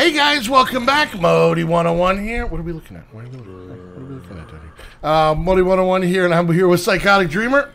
Hey guys, welcome back. Modii 101 here. What are we looking at? What are we looking at? What are we looking at down here? Uh, Modii 101 here, and I'm here with Psychotic Dreamer.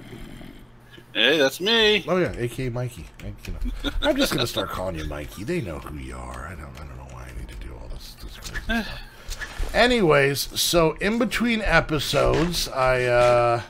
Hey, that's me. Oh yeah, aka Mikey. I, I'm just gonna start calling you Mikey. They know who you are. I don't. I don't know why I need to do all this. this crazy stuff. Anyways, so in between episodes, I uh,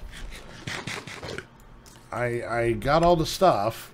I I got all the stuff,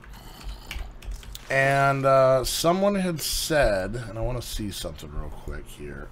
and uh, someone had said, and I want to see something real quick here.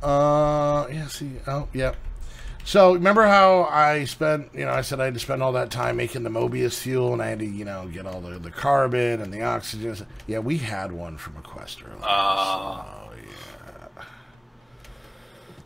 Uh, yeah. See. Oh, yeah. So remember how I spent, you know, I said I had to spend all that time making the Mobius fuel, and I had to, you know, get all the the carbon and the oxygen. Yeah, we had one from a quest earlier. Ah. so, yeah.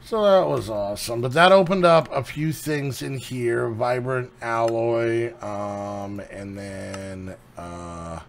So that was awesome. But that opened up a few things in here: vibrant alloy, um, and then uh,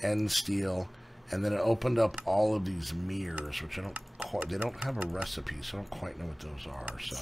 end steel, and then it opened up all of these mirrors, which I don't quite. They don't have a recipe, so I don't quite know what those are. So.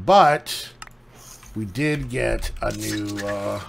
But we did get a new uh,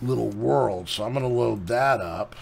little world, so I'm going to load that up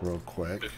real quick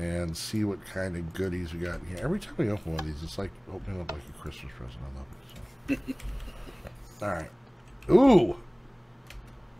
and see what kind of goodies we got in here. Every time we open one of these, it's like opening up like a Christmas present. I love it. So. All right. Ooh.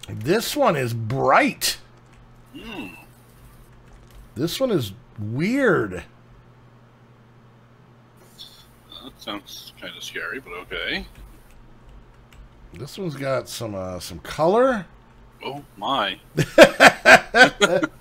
This one is bright. This one is weird. That sounds kind of scary, but okay. This one's got some uh, some color. Oh my.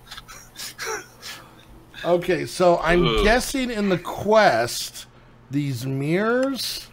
Okay, so I'm Ugh. guessing in the quest, these mirrors,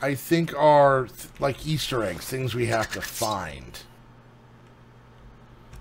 I think are th- like Easter eggs, things we have to find.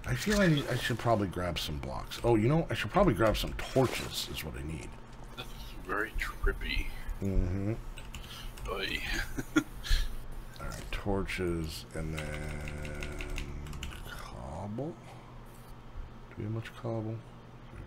I feel I, need, I should probably grab some blocks. Oh, you know, I should probably grab some torches. Is what I need. That's very trippy. Mm-hmm. Oy. All right, torches, and then cobble. Do we have much cobble?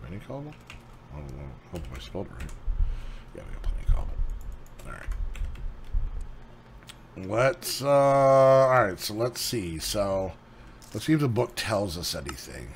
Any cobble? Know. Hope I spelled it right. Yeah, we got plenty of cobble. All right. Let's. Uh, all right. So let's see. So let's see if the book tells us anything.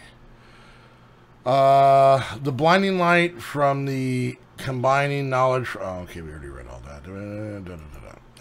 Uh, the blinding light from the combining knowledge. Oh, okay, we already read all that.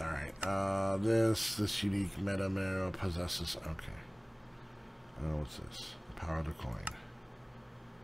All right. Uh, this this unique meta mirror possesses. Okay. Uh, what's this? The power of the coin.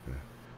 Yeah.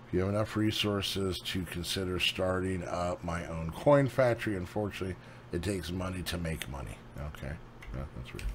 If you have enough resources to consider starting up my own coin factory, unfortunately, it takes money to make money. Okay. Yeah, that's weird.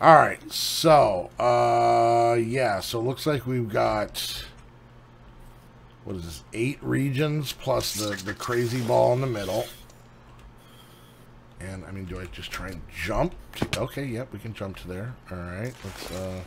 All right. So, uh, yeah. So it looks like we've got what is this? Eight regions plus the the crazy ball in the middle. And I mean, do I just try and jump? To, okay, yep, we can jump to there. All right, let's uh,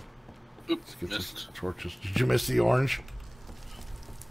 Oop, let's get missed. torches. Did you miss the orange?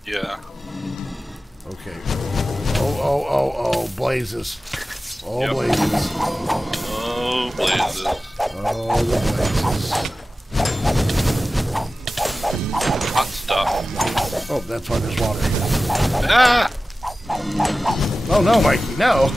Yeah. Okay. Oh, oh, oh, oh, blazes. Oh, Yep. blazes. Oh, blazes. Oh, the blazes. Hot stuff. Oh, that's why there's water here. Ah! Oh no, Mikey, no.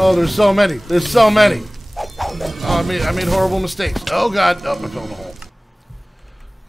Oh, there's so many. There's so many. Oh, I made I made horrible mistakes. Oh God, oh, I fell in the hole.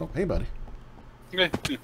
Oh, hey, buddy. Okay.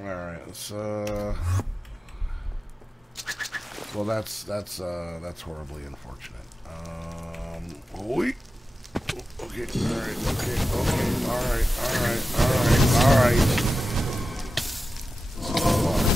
All right, let's. Uh... Well, that's that's uh, that's horribly unfortunate. Um, oi. Okay, all right, okay, okay, all right, all right, all right, all right. Let's go water.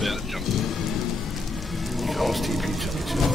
Bad at jumping. You can TP too.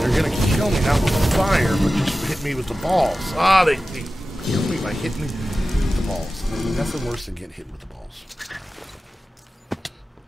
They're gonna kill me not with fire, but just hit me with the balls. Ah, they, they kill me by hitting me with the balls. Nothing worse than getting hit with the balls.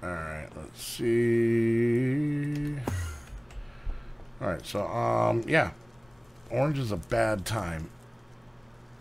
All right, let's see. All right, so um, yeah, orange is a bad time.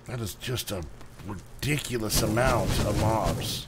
That is just a ridiculous amount of mobs.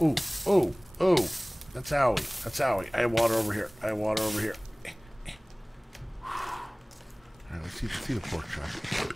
Ooh, ooh, ooh. That's owie. That's owie. I have water over here. I have water over here. Alright, let's see, let's see the pork chop.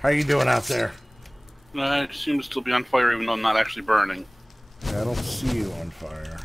How are you doing out there? Uh, it seems to still be on fire, even though I'm not actually burning. I don't see you on fire.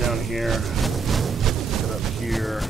Down here. Get up here.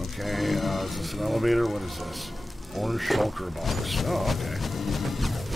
Okay, uh, is this an elevator? What is this? Orange shelter box. Oh, okay.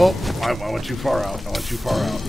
Oh, I, I went too far out. I went too far out.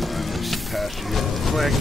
Alright, let me see past you real quick.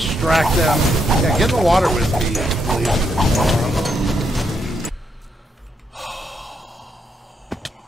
Distract them. Yeah, get in the water with me, please.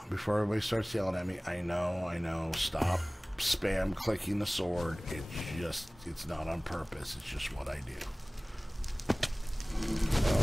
Before everybody starts yelling at me, I know, I know, stop spam clicking the sword. It's just, it's not on purpose. It's just what I do. Uh,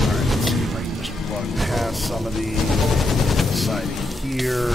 Alright, let's see if I can just run past some of these. Inside here.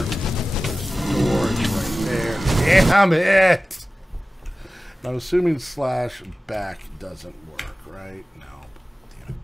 Storage right there. Damn it! I'm assuming slash back doesn't work, right? No.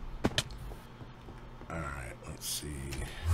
Alright, let's see.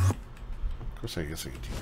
Of course, I guess I can TP.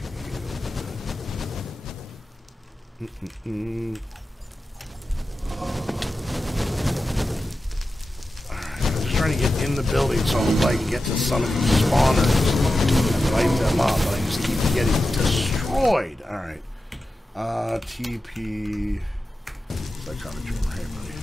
Mm-mm-mm. Alright, I'm just trying to get in the building so I can get to some of these spawners and light them up, but I just keep getting destroyed. Alright. Uh, TP. Psychometry. Hey, buddy.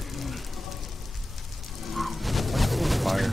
Fire?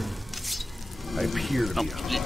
I appear to be on fire.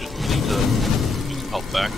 just need to health back.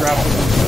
Grapple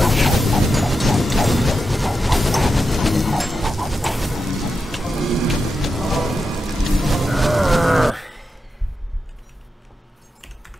Urgh.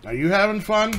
Are you having fun?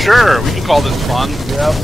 Sure, we can call this fun. Yep.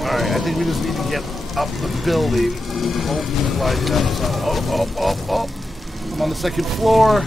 Alright, I think we just need to get up the building. Hopefully lighting up some. Oh, oh, oh, oh. I'm on the second floor.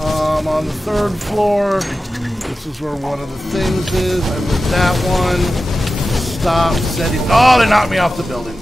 Um, on the third floor. This is where one of the things is. I lit that one. Stop setting. Oh, they knocked me off the building.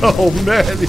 So many.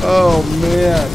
Oh man.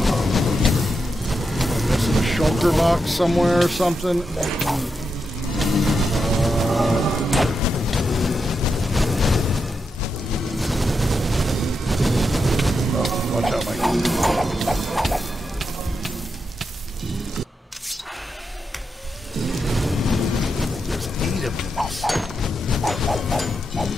Oh, Missing uh, a shulker box somewhere or something.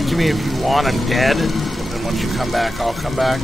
Back to me if you want. I'm dead. And once you come back, I'll come back.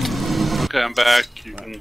Okay, I'm back. You can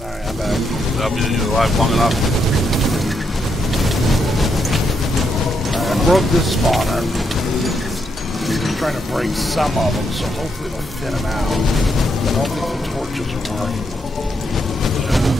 Alright, I'm back. I'll be alive long enough. I broke this spawner. I'm trying to break some of them, so hopefully it'll thin them out. I don't think the torches are working.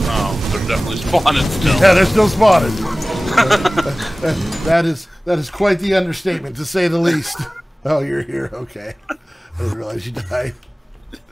No, they're definitely spawning still. Yeah, they're still spawning. that is that is quite the understatement, to say the least. Oh, you're here. Okay. I didn't realize you died.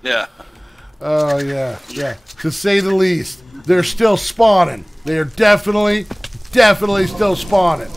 Yeah. Oh yeah, yeah. To say the least, they're still spawning. They are definitely, definitely still spawning.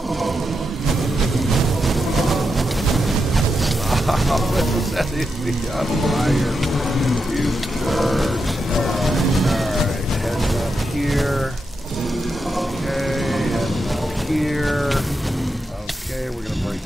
Stop setting me on fire, you jerks. Alright, heading up here. Okay, heading up here.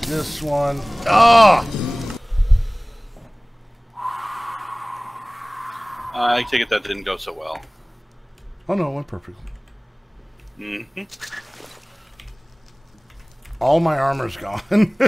This one. Ah! I take it that didn't go so well. Oh no, it went perfectly. hmm All my armor's gone.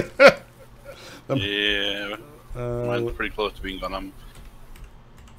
Yeah. uh, Mine's pretty close to being gone. I'm.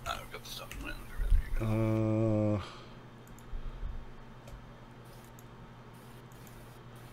I've got the stuff in my inventory. There you go. Uh,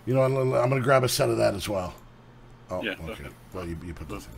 you know, I'm, I'm gonna grab a set of that as well. Oh, Yeah, okay. Well, you, you put those in.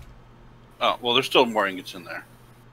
Oh, well, there's still more ingots in there.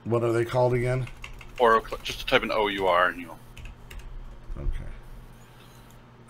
What are they called again? Or just type in OUR and you'll. Okay.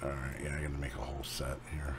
All right. Yeah, I'm gonna make a whole set here.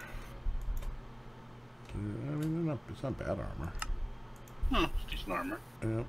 Uh, I mean, they're not, it's not bad armor. Huh, it's decent armor. Yep.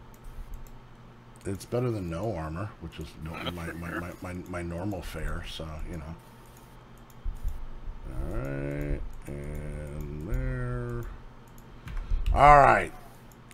it's better than no armor, which is no, my, my, my, my, my normal fare. So you know. All right, and. All right,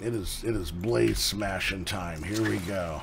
it is it is blaze smashing time. Here we go.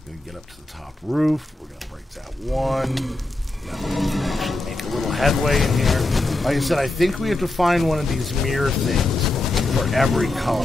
We're gonna get up to the top roof. We're gonna break that one. That we can actually make a little headway in here. Like I said, I think we have to find one of these mirror things for every color.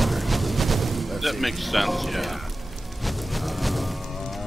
Let's That see. makes sense, yeah.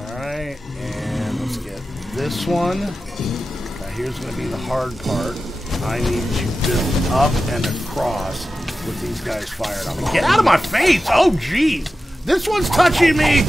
Alright, and let's get this one. Now here's going to be the hard part. I need to build up and across with these guys fired up. Get out of my face! Oh, jeez! This one's touching me!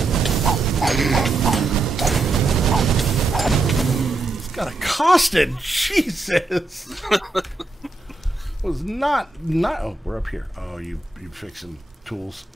It's got a accosted! Jesus! was not, not, oh, we're up here. Oh, you, you fixing tools?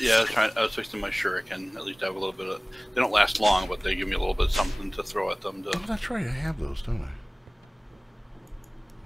Yeah, I was trying. I was fixing my shuriken. At least I have a little bit of. They don't last long, but they give me a little bit of something to throw at them. To Oh, that's right. I have those, don't I?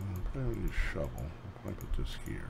Uh, probably need a shovel. I'll probably put this here.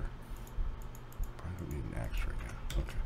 Don't need an axe right now. Okay.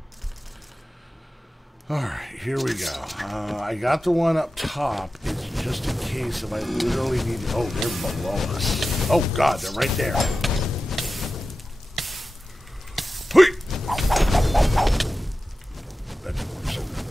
All right, here we go. Uh, I got the one up top. It's just in case if I literally need. Oh, they're below us. Oh God, they're right there.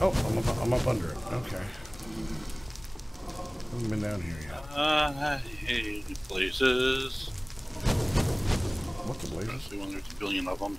Oh, I'm up, I'm up under it. Okay. Haven't been down here yet. uh, I hate places. What the blazes? Especially when there's a billion of them.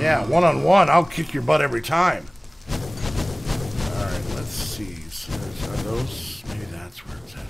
Yeah, one on one, I'll kick your butt every time. Alright, let's see. So there's- are those? Maybe that's where it's at.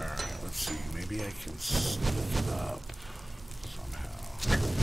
Alright, let's see. Maybe I can sneak up somehow.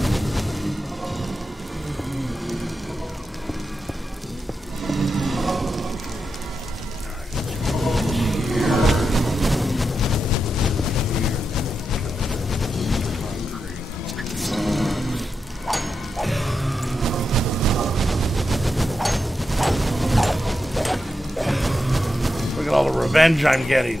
Look at all the revenge I'm getting.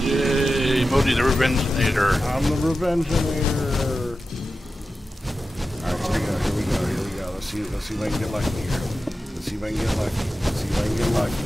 Yay, Modii the Revengeinator. I'm the Revengeinator. Alright, here we go, here we go, here we go. Let's see, let's see if I can get lucky here. Let's see if I can get lucky. Let's see if I can get lucky.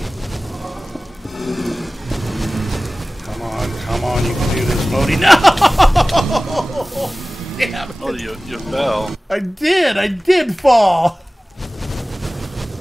Come on, come on, you can do this, Modii. No! Damn oh, it. Modii, you, you fell. I did, I did fall.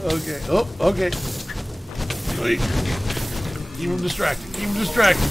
Okay, oh, okay. Wait. Keep him distracted, keep him distracted.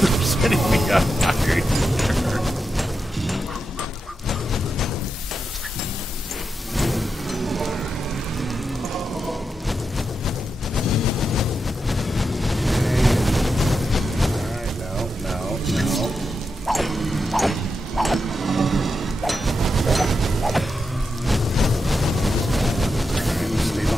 They're setting me on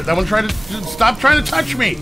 that one tried. That one tried to stop trying to touch me.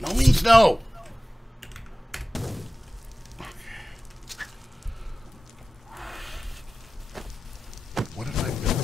No means no. What if I build?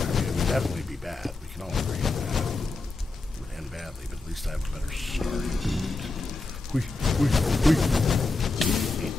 I mean, it would definitely be bad. We can all agree on that. It would end badly, but at least I have a better starting point. Whee, whee, whee.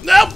Nope.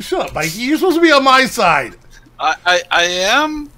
Shut up, Mikey. You're supposed to be on my side. I, I, I am.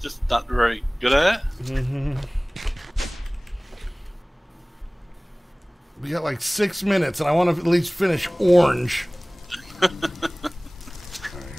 Just not very good at it. We got like six minutes, and I want to at least finish orange. All right, here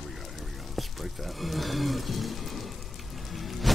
we go. Here we go. Let's break that.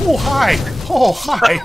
Oh, hi. Oh, hi.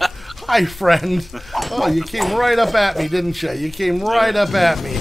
hi, friend. Oh, you came right up at me, didn't you? You came right up at me.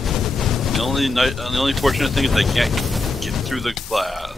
The only ni- uh, the only fortunate thing is I can't get through the glass.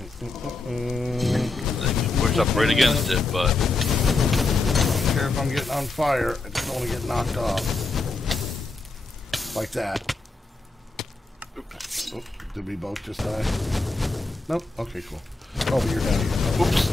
I can push up right against it, but don't care if I'm getting on fire. I just don't want to get knocked off. Like that. Oh, did we both just die? Nope. Okay, cool. Oh, but you're down here. oops.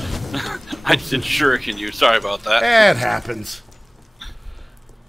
I did shuriken you. Sorry about that. It happens.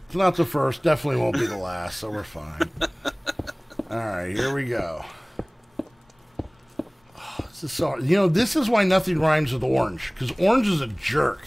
It's not the first. Definitely won't be the last, so we're fine. All right, here we go. Oh, this is so, you know, this is why nothing rhymes with orange, because orange is a jerk.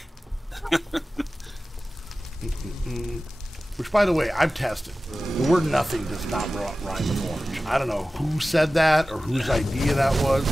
Which, by the way, I've tested. The word nothing does not rhyme with orange. I don't know who said that or whose idea that was.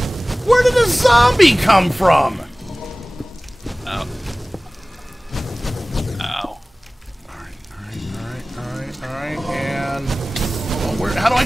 Where did a zombie come from? Ow.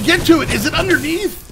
Get to it? Is it underneath?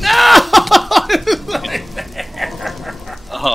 No!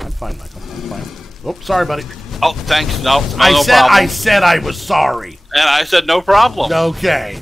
I'm fine, Michael. I'm fine. Oh, sorry, buddy. oh, thanks. No, no, I no said problem. I said I was sorry. And I said no problem. Okay.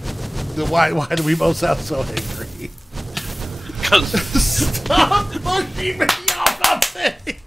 Then Why why do we both sound so angry? Because Stop pushing me off the things.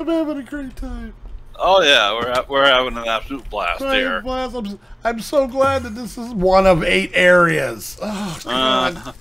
I'm having a great time. oh yeah, we're we're having an absolute blast Right, here. Blast, I'm, I'm so glad that this is one of eight areas. Oh, God. Uh,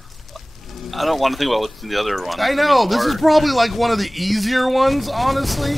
I don't want to think about what's in the other one. I know. This is probably like one of the easier ones, honestly.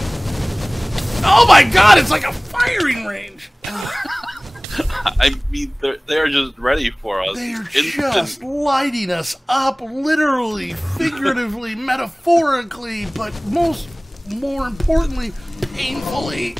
Oh my god, it's like a firing range. I mean, they're they're just ready for us. They are Instant- just lighting us up, literally, figuratively, metaphorically, but most, more importantly, painfully.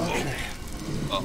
Okay. Oh.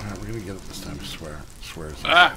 Alright, we're gonna get it this time, I swear. I swear. to- Ah,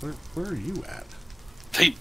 Where, where are you at? they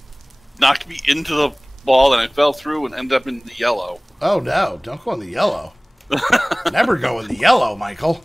knocked me into the ball, and I fell through and ended up in the yellow. Oh no, don't go in the yellow. never go in the yellow, Michael.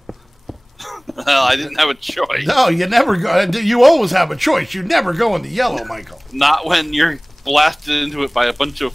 Well, I didn't have a choice. No, you never go. You always have a choice. You never go in the yellow, Michael. Not when you're blasted into it by a bunch of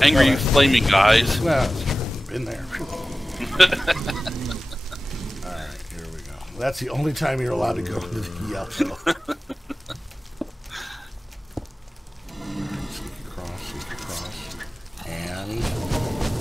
angry Alright. flaming guys. Well, that's. Been there. All right, here we go. That's the only time you're allowed to go into the yellow. sneak across, sneak across, and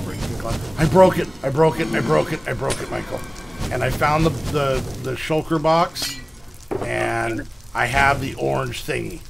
break the glass. I broke it. I broke it. I broke it. I broke it, Michael. And I found the the the shulker box, and I have the orange thingy.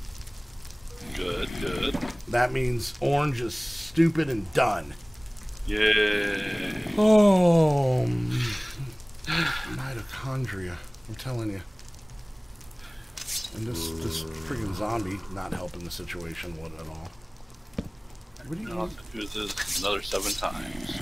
Good, good. That means orange is stupid and done. Yay. Oh, mitochondria. I'm telling you. And this this freaking zombie not helping the situation what at all. What do you I'll have to do this another seven times.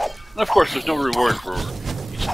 And of course, there's no reward for each.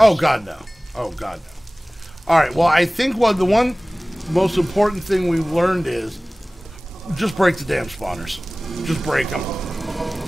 Oh God no. Oh God no. All right. Well, I think what the one most important thing we've learned is just break the damn spawners. Just break them.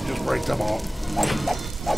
Just break them all. All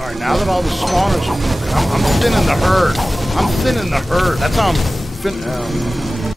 right. Now that all the spawners, are, I'm, I'm thinning the herd. I'm thinning the herd. That's how I'm fin. Um,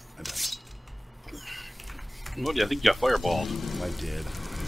What do you think you got fireballs? I did.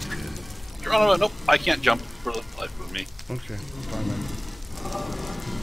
I did. Geronimo, nope, I can't jump for the life of me. Okay. Fine then.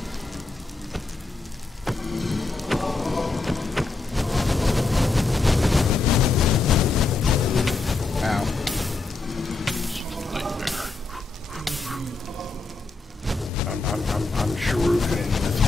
I'm, I'm, I'm, shurikening with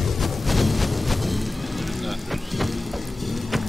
And then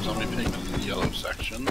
zombie pigmen in the yellow section.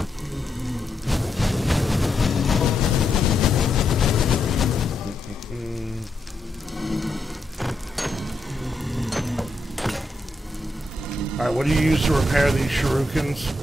Alright, what do you use to repair these shurikens?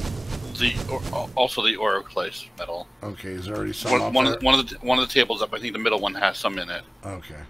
The or, also the oroclase metal. Okay, is there already some One, up one, of, one of the one of the tables up. I think the middle one has some in it. Okay.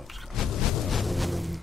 Oops, um,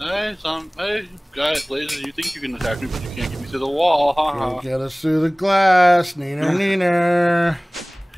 Hey, some um, hey guys, lasers. You think you can attack me, but you can't get me through the wall. Ha Don't get us through the glass, neener, neener.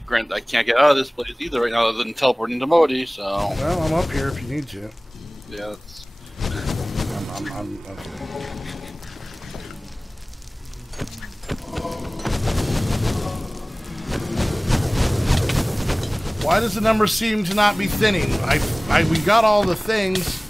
Grant, I can't get out of this place either right now, other than teleporting to Modi. So Well, I'm up here if you need to. yeah, that's, I'm, I'm, I'm okay. Why does the number seem to not be thinning? I, I, we got all the things.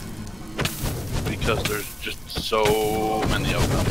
Because there's just so many of them.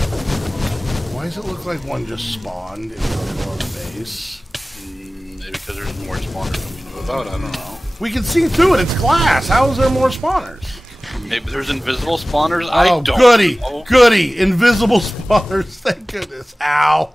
Why does it look like one just spawned in the middle of the base? Mm, Maybe because there's more spawners than we knew about. I don't know. We can see through it. It's glass. How is there more spawners? Maybe there's invisible spawners. I Oh, don't. goody, know. goody! Invisible spawners. Thank goodness. Ow.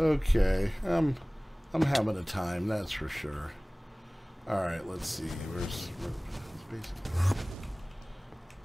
Okay, I'm, I'm having a time. That's for sure. All right, let's see. Where's, where's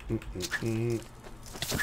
Mm-mm-mm. All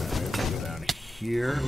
right, let's go down here.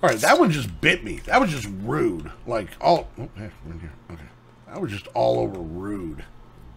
All right, that one just bit me. That was just rude. Like all. Oh, we're in here. Okay, that was just all over rude.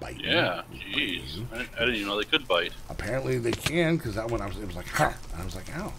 Bite. Yeah, jeez. I, I didn't even know they could bite. Apparently they can because that one I was. It was like, huh. I was like, ow.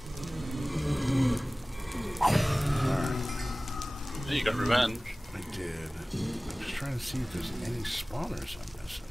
Yeah, you got revenge. I did. I'm just trying to see if there's any spawners I'm missing.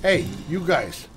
Hey, you guys.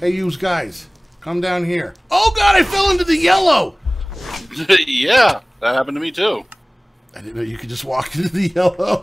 Hey, you guys. Come down here. Oh God, I fell into the yellow. yeah, that happened to me too. I didn't know you could just walk into the yellow.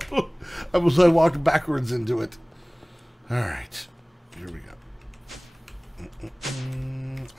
I was I walked backwards into it. All right, here we go.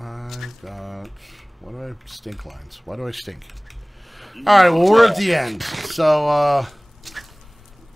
I got what do I stink lines? Why do I stink? All right, well we're at the end. So, uh,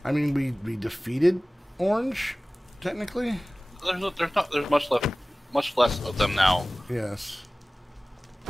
I mean, we we defeated Orange, technically. There's not, there's not there's much left, much less of them now. Yes,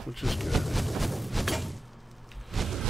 which is good.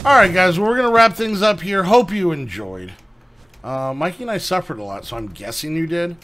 All right, guys, well, we're gonna wrap things up here. Hope you enjoyed. Uh, Mikey and I suffered a lot, so I'm guessing you did.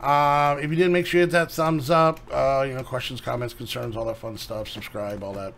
Uh, if you did, make sure you hit that thumbs up. Uh, you know, questions, comments, concerns, all that fun stuff. Subscribe, all that.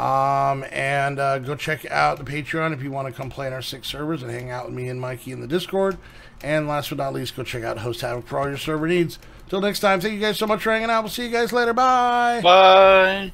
Um, and uh, go check out the Patreon if you want to come play in our six servers and hang out with me and Mikey in the Discord. And last but not least, go check out Host Havoc for all your server needs. Till next time, thank you guys so much for hanging out. We'll see you guys later. Bye. Bye.